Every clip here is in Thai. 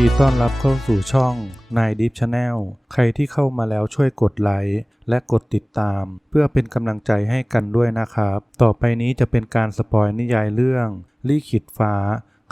ดีต้อนรับเข้าสู่ช่องนายดิฟชาแนลใครที่เข้ามาแล้วช่วยกดไลค์และกดติดตาม เพื่อเป็นกำลังใจให้กันด้วยนะครับ ต่อไปนี้จะเป็นการสปอยนิยายเรื่องลี่ขิตฟ้า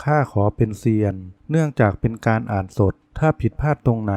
ข้าขอเป็นเซียน เนื่องจากเป็นการอ่านสด ถ้าผิดพลาดตรงไหน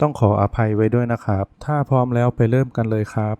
ต้องขออภัยไว้ด้วยนะครับ ถ้าพร้อมแล้วไปเริ่มกันเลยครับ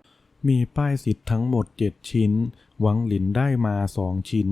มีป้ายสิทธิ์ทั้งหมด 7 ชิ้น หวังหลินได้มา 2 ชิ้น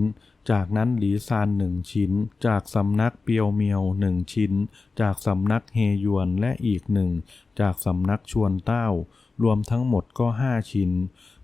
จากนั้นหลีซานหนึ่งชิ้น จากสำนักเปียวเมียวหนึ่งชิ้น จากสำนักเฮยวนและอีกหนึ่ง จากสำนักชวนเต้า รวมทั้งหมดก็5ชิ้น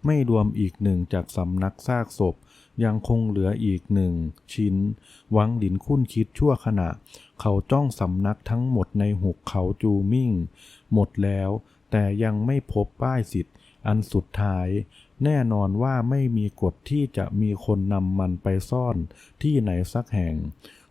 ไม่รวมอีกหนึ่งจากสำนักซากศพ ยังคงเหลืออีกหนึ่งชิ้น หวังหลินคุ้นคิดชั่วขณะ เขาจ้องสำนักทั้งหมดในหุบเขาจูมิ่ง หมดแล้ว แต่ยังไม่พบป้ายสิทธิ์อันสุดท้าย แน่นอนว่าไม่มีกฎที่จะมีคนนำมันไปซ่อนที่ไหนสักแห่ง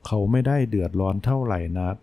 เขาไม่ได้เดือดร้อนเท่าไหร่นัก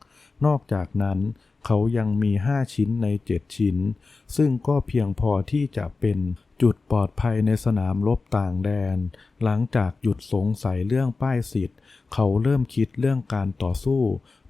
นอกจากนั้นเขายังมีห้าชิ้นในเจ็ดชิ้น ซึ่งก็เพียงพอที่จะเป็นจุดปลอดภัยในสนามรบต่างแดน หลังจากหยุดสงสัยเรื่องป้ายสิทธิ์ เขาเริ่มคิดเรื่องการต่อสู้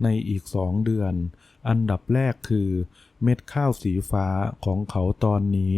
ในอีกสองเดือน อันดับแรกคือ เม็ดข้าวสีฟ้าของเขาตอนนี้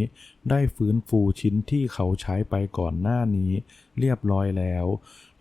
ได้ฟื้นฟูชิ้นที่เขาใช้ไปก่อนหน้านี้เรียบร้อยแล้ว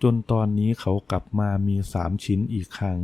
จนตอนนี้เขากลับมามีสามชิ้นอีกครั้ง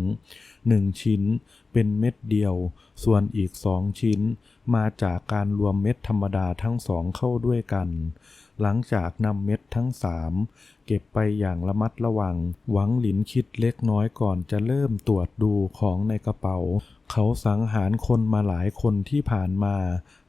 หนึ่งชิ้นเป็นเม็ดเดียว ส่วนอีกสองชิ้น มาจากการรวมเม็ดธรรมดาทั้งสองเข้าด้วยกัน หลังจากนำเม็ดทั้งสามเก็บไปอย่างระมัดระวัง หวังหลินคิดเล็กน้อยก่อนจะเริ่มตรวจดูของในกระเป๋า เขาสังหารคนมาหลายคนที่ผ่านมา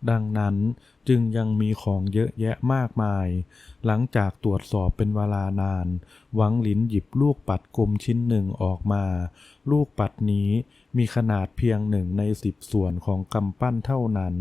ดังนั้นจึงยังมีของเยอะแยะมากมาย หลังจากตรวจสอบเป็นเวลานาน หวังหลินหยิบลูกปัดกลมชิ้นหนึ่งออกมา ลูกปัดนี้มีขนาดเพียงหนึ่งในสิบส่วนของกำปั้นเท่านั้น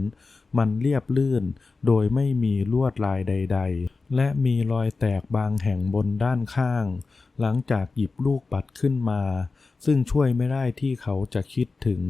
มันเรียบลื่น โดยไม่มีลวดลายใด ๆ และมีรอยแตกบางแห่งบนด้านข้าง หลังจากหยิบลูกปัดขึ้นมา ซึ่งช่วยไม่ได้ที่เขาจะคิดถึง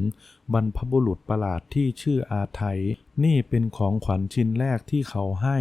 บรรพบุรุษประหลาดที่ชื่ออาไทย นี่เป็นของขวัญชิ้นแรกที่เขาให้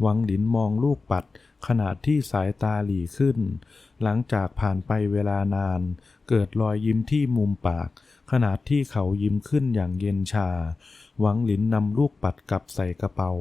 หวังหลินมองลูกปัด ขณะที่สายตาหลีขึ้น หลังจากผ่านไปเวลานาน เกิดรอยยิ้มที่มุมปาก ขณะที่เขายิ้มขึ้นอย่างเย็นชา หวังหลินนำลูกปัดกลับใส่กระเป๋า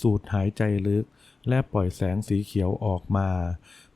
สูดหายใจลึก และปล่อยแสงสีเขียวออกมา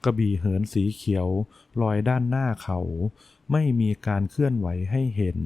กระบี่เหินสีเขียว ลอยด้านหน้าเขา ไม่มีการเคลื่อนไหวให้เห็น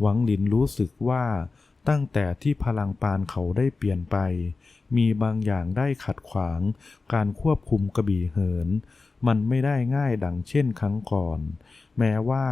หวังหลินรู้สึกว่าตั้งแต่ที่พลังปานเขาได้เปลี่ยนไป มีบางอย่างได้ขัดขวาง การควบคุมกระบี่เหิน มันไม่ได้ง่ายดังเช่นครั้งก่อน แม้ว่า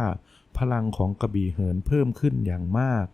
พลังของกระบี่เหินเพิ่มขึ้นอย่างมาก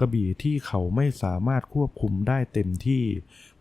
กระบี่ที่เขาไม่สามารถควบคุมได้เต็มที่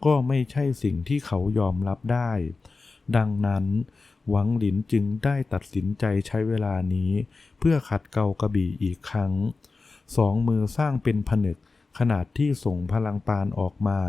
ก็ไม่ใช่สิ่งที่เขายอมรับได้ ดังนั้นหวังหลินจึงได้ตัดสินใจใช้เวลานี้ เพื่อขัดเกลากระบี่อีกครั้ง สองมือสร้างเป็นผนึกขนาดที่ส่งพลังปานออกมา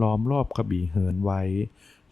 ล้อมรอบกระบี่เหินไว้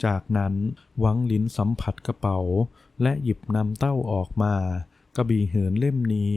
จากนั้นหวังหลินสัมผัสกระเป๋า และหยิบนำเต้าออกมา กระบี่เหินเล่มนี้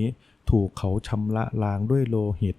ถูกเขาชำระล้างด้วยโลหิต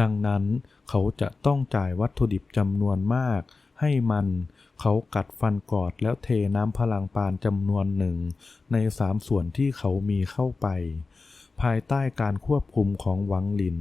ดังนั้นเขาจะต้องจ่ายวัตถุดิบจำนวนมาก ให้มัน เขากัดฟันกอดแล้วเทน้ำพลังปานจำนวนหนึ่ง ในสามส่วนที่เขามีเข้าไป ภายใต้การควบคุมของหวังหลิน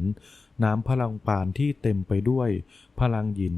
น้ำพลังปานที่เต็มไปด้วย พลังหยิน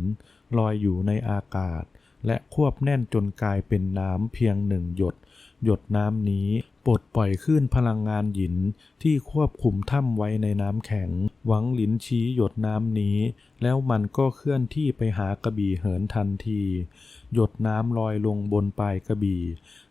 ลอยอยู่ในอากาศและควบแน่นจนกลายเป็นน้ำเพียงหนึ่งหยด หยดน้ำนี้ ปลดปล่อยขึ้นพลังงานหินที่ควบคุมถ้ำไว้ในน้ำแข็ง หวังหลินชี้หยดน้ำนี้ แล้วมันก็เคลื่อนที่ไปหากระบี่เหินทันที หยดน้ำลอยลงบนปลายกระบี่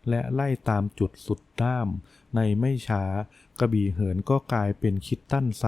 และไล่ตามจุดสุดด้าม ในไม่ช้ากระบี่เหินก็กลายเป็นคิดตั้นใส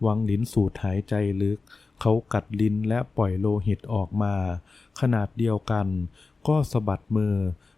หวังหลินสูดหายใจลึก เขากัดลิ้นและปล่อยโลหิตออกมา ขนาดเดียวกัน ก็สะบัดมือ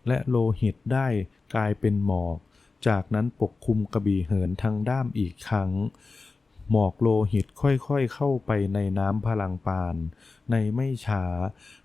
และโลหิตได้กลายเป็นหมอก จากนั้นปกคลุมกระบี่เหินทางด้ามอีกครั้ง หมอกโลหิตค่อยๆเข้าไปในน้ำพลังปาน ในไม่ช้า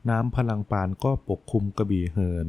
น้ำพลังปานก็ปกคลุมกระบี่เหิน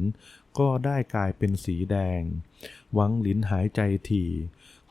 ก็ได้กลายเป็นสีแดง หวังลินหายใจถี่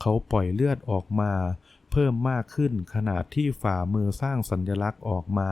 เขาปล่อยเลือดออกมา เพิ่มมากขึ้นขนาดที่ฝ่ามือสร้างสัญลักษณ์ออกมา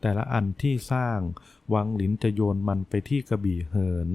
แต่ละอันที่สร้าง วังหลินจะโยนมันไปที่กระบี่เหิน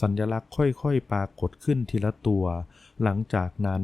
สัญลักษณ์ค่อยๆ ปรากฏขึ้นทีละตัว หลังจากนั้น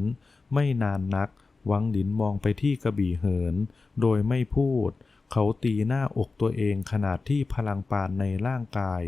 ไม่นานนัก วังหลินมองไปที่กระบี่เหิน โดยไม่พูด เขาตีหน้าอกตัวเองขนาดที่พลังปานในร่างกาย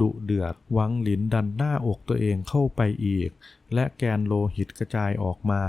ดุเดือด วังหลินดันหน้าอกตัวเองเข้าไปอีก และแกนโลหิตกระจายออกมา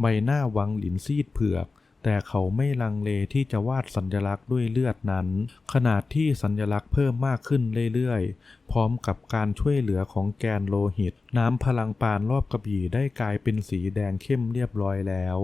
ใบหน้าวังหลินซีดเผือก แต่เขาไม่ลังเลที่จะวาดสัญลักษณ์ด้วยเลือดนั้น ขนาดที่สัญลักษณ์เพิ่มมากขึ้นเรื่อยๆ พร้อมกับการช่วยเหลือของแกนโลหิต น้ำพลังปานรอบกระบี่ได้กลายเป็นสีแดงเข้มเรียบร้อยแล้ว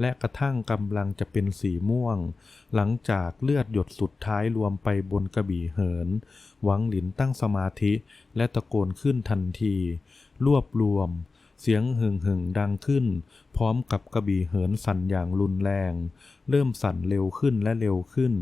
และกระทั่งกำลังจะเป็นสีม่วง หลังจากเลือดหยดสุดท้ายรวมไปบนกระบี่เหิน หวังหลินตั้งสมาธิและตะโกนขึ้นทันที รวบรวม เสียงหึ่งหึ่งดังขึ้น พร้อมกับกระบี่เหินสั่นอย่างรุนแรง เริ่มสั่นเร็วขึ้นและเร็วขึ้น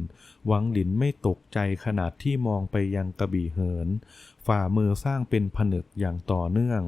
หวังหลินไม่ตกใจขนาดที่มองไปยังกระบี่เหิน ฝ่ามือสร้างเป็นผนึกอย่างต่อเนื่อง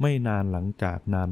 ไม่นานหลังจากนั้น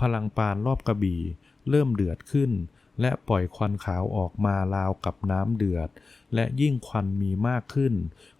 พลังปานรอบกระบี่ เริ่มเดือดขึ้น และปล่อยควันขาวออกมาราวกับน้ำเดือด และยิ่งควันมีมากขึ้น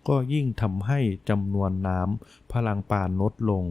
ก็ยิ่งทำให้จำนวนน้ำพลังปานลดลง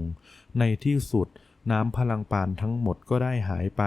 ในที่สุด น้ำพลังปานทั้งหมดก็ได้หายไป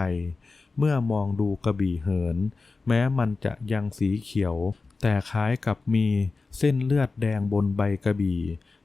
เมื่อมองดูกระบี่เหิน แม้มันจะยังสีเขียว แต่คล้ายกับมีเส้นเลือดแดงบนใบกระบี่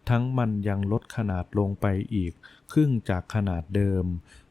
ทั้งมันยังลดขนาดลงไปอีก ครึ่งจากขนาดเดิม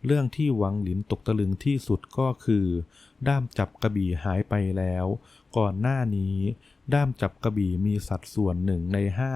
เรื่องที่หวังหลินตกตะลึงที่สุดก็คือ ด้ามจับกระบี่หายไปแล้ว ก่อนหน้านี้ ด้ามจับกระบี่มีสัดส่วนหนึ่งในห้า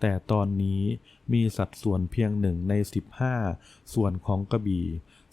แต่ตอนนี้มีสัดส่วนเพียงหนึ่งในสิบห้าส่วนของกระบี่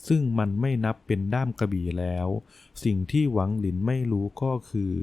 ซึ่งมันไม่นับเป็นด้ามกระบี่แล้ว สิ่งที่หวังหลินไม่รู้ก็คือ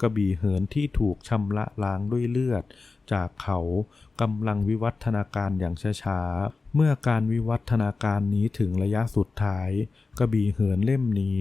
กระบี่เหินที่ถูกชำระล้างด้วยเลือด จากเขากำลังวิวัฒนาการอย่างช้าๆ เมื่อการวิวัฒนาการนี้ถึงระยะสุดท้าย กระบี่เหินเล่มนี้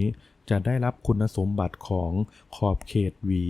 จะได้รับคุณสมบัติของขอบเขตหวี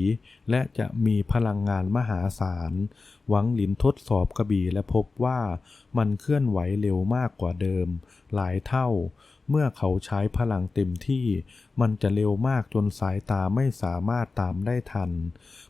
และจะมีพลังงานมหาศาล หวังหลินทดสอบกระบี่และพบว่ามันเคลื่อนไหวเร็วมากกว่าเดิม หลายเท่า เมื่อเขาใช้พลังเต็มที่ มันจะเร็วมากจนสายตาไม่สามารถตามได้ทัน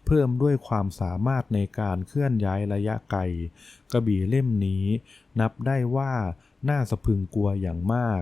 เพิ่มด้วยความสามารถในการเคลื่อนย้ายระยะไกล กระบี่เล่มนี้ นับได้ว่าน่าสะพึงกลัวอย่างมาก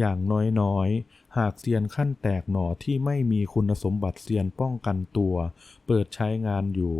อย่างน้อยๆ หากเซียนขั้นแตกหน่อที่ไม่มีคุณสมบัติเซียนป้องกันตัว เปิดใช้งานอยู่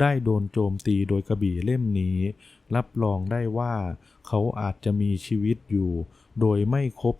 ได้โดนโจมตีโดยกระบี่เล่มนี้ รับรองได้ว่า เขาอาจจะมีชีวิตอยู่ โดยไม่ครบ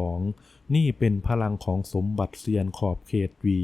32 นี่เป็นพลังของสมบัติเซียนขอบเขตหวี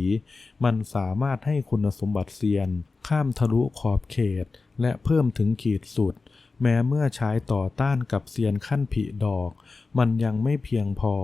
มันสามารถให้คุณสมบัติเซียน ข้ามทะลุขอบเขต และเพิ่มถึงขีดสุด แม้เมื่อใช้ต่อต้านกับเซียนขั้นผลิดอก มันยังไม่เพียงพอ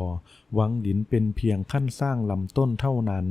หวังหลินเป็นเพียงขั้นสร้างลำต้นเท่านั้น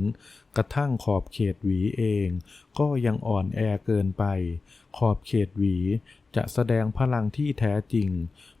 กระทั่งขอบเขตหวีเอง ก็ยังอ่อนแอเกินไป ขอบเขตหวีจะแสดงพลังที่แท้จริง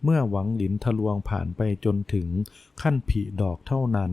เมื่อหวังหลินทะลวงผ่านไปจนถึงขั้นผลิดอกเท่านั้น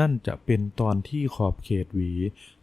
นั่นจะเป็นตอนที่ขอบเขตหวี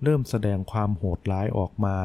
เริ่มแสดงความโหดร้ายออกมา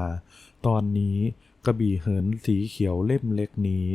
ตอนนี้ กระบี่เหินสีเขียวเล่มเล็กนี้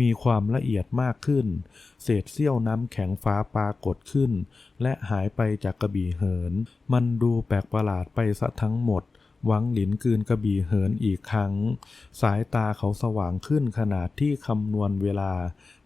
มีความละเอียดมากขึ้น เศษเสี้ยวน้ำแข็งฟ้าปรากฏขึ้น และหายไปจากกระบี่เหิน มันดูแปลกประหลาดไปซะทั้งหมดหวังหลินกืนกระบี่เหินอีกครั้ง สายตาเขาสว่างขึ้นขนาดที่คำนวณเวลา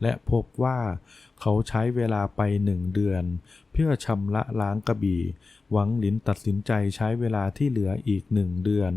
และพบว่าเขาใช้เวลาไปหนึ่งเดือน เพื่อชำระล้างกระบี่ หวังหลินตัดสินใจใช้เวลาที่เหลืออีกหนึ่งเดือน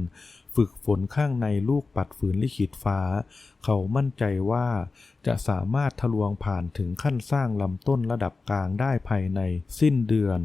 ฝึกฝนข้างในลูกปัดฝืนลิขิตฟ้า เขามั่นใจว่าจะสามารถทะลวงผ่านถึงขั้นสร้างลำต้นระดับกลางได้ภายในสิ้นเดือน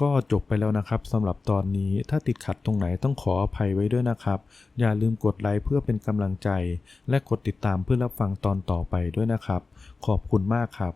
ก็จบไปแล้วนะครับสำหรับตอนนี้ถ้าติดขัดตรงไหนต้องขออภัยไว้ด้วยนะครับ อย่าลืมกดไลค์เพื่อเป็นกำลังใจ และกดติดตามเพื่อรับฟังตอนต่อไปด้วยนะครับ ขอบคุณมากครับ